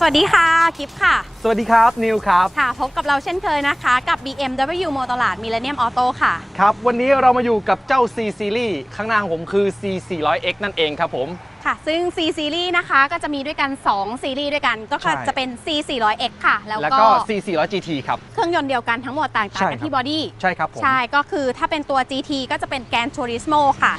สวัสดีค่ะกิฟค่ะ สวัสดีครับ นิวครับ ค่ะ พบกับเราเช่นเคยนะคะ กับ BMW โมตลาด Millennium Auto ค่ะ ครับ วันนี้เรามาอยู่กับเจ้า C Series ข้างหน้าของผมคือ C 400X นั่นเองครับผม ค่ะ ซึ่ง C Series นะคะก็จะมีด้วยกัน 2 ซีรีส์ด้วยกัน ก็คือใช่ จะเป็น C 400X ค่ะ แล้วแล้วก็ก็ C 400 GT ครับ เครื่องยนต์เดียวกันทั้งหมดต่างใช่กันครับ ที่บอดี้ ใช่ครับผม ใช่ ก็คือถ้าเป็นตัว GT ก็จะเป็นแกน Turismo ค่ะ ใ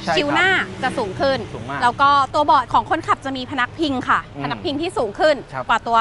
ช่ครับชิวหน้าจะสูงขึ้น สูงมากแล้วก็ตัวเบาะของคนขับจะมีพนักพิงค่ะ อืมพนักพิงที่สูงขึ้นครับ กว่าตัว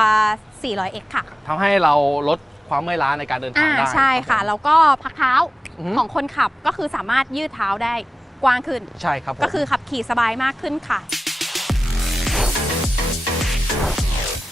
400X ค่ะ ทำให้เราลดความเมื่อยล้าในการเดินทาอ่างได้ใช่ค่ะ รับผมแล้วก็พักเท้าอือฮึของคนขับก็คือสามารถยืดเท้าได้กว้างขึ้น ใช่ครับผม ก็คือขับขี่สบายมากขึ้นค่ะ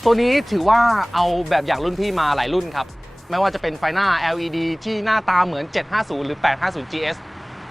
ตัวนี้ถือว่าเอาแบบอย่างรุ่นพี่มาหลายรุ่นครับ ไม่ว่าจะเป็นไฟหน้า LED ที่หน้าตาเหมือน 750 หรือ 850 GS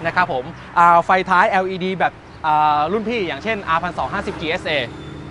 นะครับผมอ่าไฟท้าย LED แบบอ่ารุ่นพี่อย่างเช่น R1250 GSA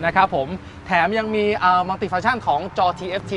นะครับผมแถมยังมีมัลติฟัง c t ชันของจอ TFT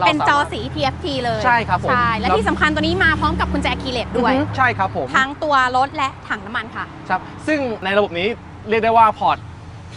ราเป็นจอสามารถสี TFT เลยใช่ครับผมใช่และแล้วที่สำคัญตัวนี้มาพร้อมกับกุญแจคีย์เลสด้วยอือฮึใช่ครับผมทั้งตัวรถและถังน้ำมันค่ะครับซึ่งในระบบนี้เรียกได้ว่าพอร์ต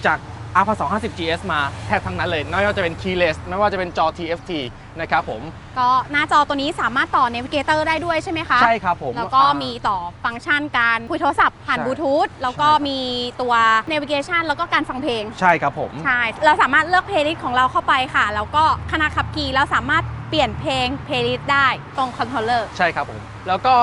จาก R250 GS มาแทบทั้งนั้นเลยไม่ว่าจะเป็น keyless ไม่ว่าจะเป็นจอ TFT นะครับผม ก็หน้าจอตัวนี้สามารถต่อ Navigator ได้ด้วยใช่ไหมคะ ใช่ครับผม แล้วก็อ่ามีต่อฟังก์ชันการคุยโทรศัพท์ผ่านใช่บลูทูธแล้วก็ใช่ครับมีตัว Navigation แล้วก็การฟังเพลง ใช่ครับผม ใช่ เราสามารถเลือกเพลย์ลิสต์ของเราเข้าไปค่ะ แล้วก็ขณะขับขี่เราสามารถ เปลี่ยนเพลงเพลย์ลิสต์ได้ตรงคอนโทรลเลอร์ ใช่ครับผม แล้วก็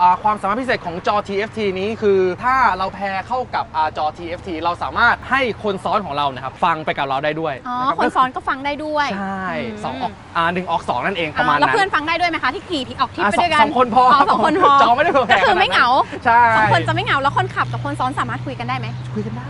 อ่าความสามารถพิเศษของจอ TFT นี้คือถ้าเราแพร์เข้ากับอ่าจอ TFT เราสามารถให้คนซ้อนของเรานะครับฟังไปกับเราได้ด้วยอ๋อะรับคนซ้อนก็ฟังได้ด้วยใช่มสองออกอ่าหนึ่งออกสองนั่นเองประมาณอ่าแล้วนั้นเพื่อนฟังได้ด้วยไหมคะที่ขี่ที่ออกทริปอ่าไปสองด้วยกันสองคนพออ๋อสองคนพอจอไม่ได้เผื่อแผ่ก็คือไม่เหงาใช่สองคนจะไม่เหงาแล้วคนขับกับคนซ้อนสามารถคุยกันได้ไหม คุยกันได้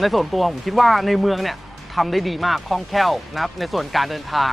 ในส่วนตัวผมคิดว่าในเมืองเนี่ย ทำได้ดีมากคล่องแคล่วนะครับในส่วนการเดินทาง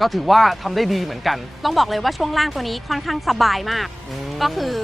ก็ถือว่าทำได้ดีเหมือนกัน ต้องบอกเลยว่าช่วงล่างตัวนี้ค่อนข้างสบายมากมก็คือ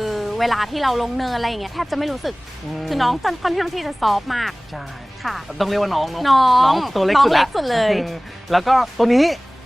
เวลาที่เราลงเนินอะไรอย่างเงี้ยแทบจะไม่รู้สึกมคือน้องจะค่อนข้างที่จะซอฟต์มากใช่ค่ะต้องเรียกว่าน้องเนอะน้องตัวเล็กน้องสุดแล้วเล็กสุดเลยอืมแล้วก็ตัวนี้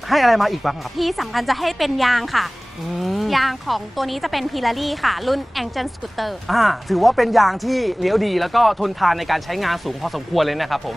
ให้อะไรมาอีกบ้างครับที่สำคัญจะให้เป็นยางค่ะอืมยางของตัวนี้จะเป็นพิลารี่ค่ะ รุ่น Angel Scooter อ่าถือว่าเป็นยางที่เลี้ยวดี แล้วก็ทนทานในการใช้งานสูงพอสมควรเลยนะครับผม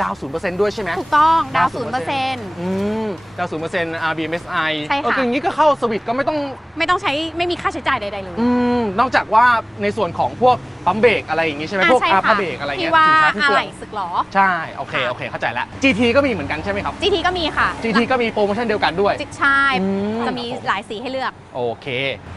ดาวศูนย์เปอร์เซ็นต์ด้วยใช่ไหม ถูกต้องดาวดาวศูนย์เปอร์เซ็นต์อืมดาวศูนย์เปอร์เซ็นต์ RBMSI ใช่ค่ะ เออคืออย่างนี้ก็เข้าสวิตช์ก็ไม่ต้อง ไม่ต้องใช้ไม่มีค่าใช้จ่ายใดๆเลย อืม นอกจากว่าในส่วนของพวกปั๊มเบรกอะไรอย่างงี้ใช่ไหมอ่าพวกใช่อาค่ะผ้าเบรกอะไรเงี้ยที่ว่าสินค้าที่อะเปลืไหอล่งสึกหรอ ใช่ โอเค โอเค เข้าใจแล้ว GT ก็มีเหมือนกันใช่ไหมครับ GT ก็มีค่ะ GT ก็มีโปรโมชั่นเดียวกันด้วยใช่อืม จะมีหลายสีให้เลือก โอเค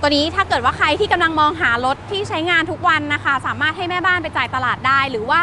ตัวนี้ถ้าเกิดว่าใครที่กำลังมองหารถที่ใช้งานทุกวันนะคะ สามารถให้แม่บ้านไปจ่ายตลาดได้ หรือว่า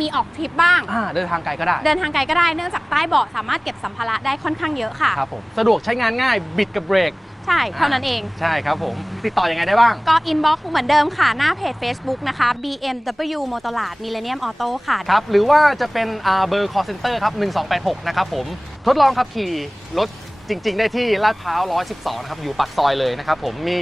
มีออกทริปบ้าง อ่าเดินทางไกลก็ได้ เดินทางไกลก็ได้เนื่องจากใต้เบาะสามารถเก็บสัมภาระได้ค่อนข้างเยอะค่ะ ครับผม สะดวกใช้งานง่ายบิดกับเบรก ใช่เท่านั้นเอง ใช่ครับผม ติดต่อยังไงได้บ้าง ก็อินบ็อกซ์เหมือนเดิมค่ะ หน้าเพจ Facebook นะคะ BMW มอเตอร์ลาด Millennium Auto ค่ะ ครับ หรือว่าจะเป็นอ่าเบอร์ call center ครับ 1286 นะครับผม ทดลองขับขี่รถจริง ๆ ได้ที่ลาดพร้าว 112 นะครับ อยู่ปากซอยเลยนะครับผม มี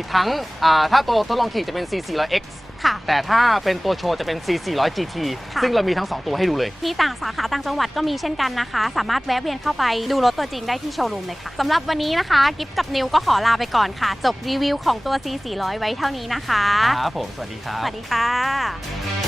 ทั้งอ่าถ้าตัวทดลองขี่จะเป็น C400X ค่ะ แต่ถ้าเป็นตัวโชว์จะเป็น C400 GT ค่ะ ซึ่งเรามีทั้ง 2 ตัวให้ดูเลย ที่ต่างสาขาต่างจังหวัดก็มีเช่นกันนะคะ สามารถแวะเวียนเข้าไปดูรถตัวจริงได้ที่โชว์รูมเลยค่ะสำหรับวันนี้นะคะ กิฟกับนิวก็ขอลาไปก่อนค่ะ จบรีวิวของตัว C400 ไว้เท่านี้นะคะ ครับผม สวัสดีครับ สวัสดีค่ะ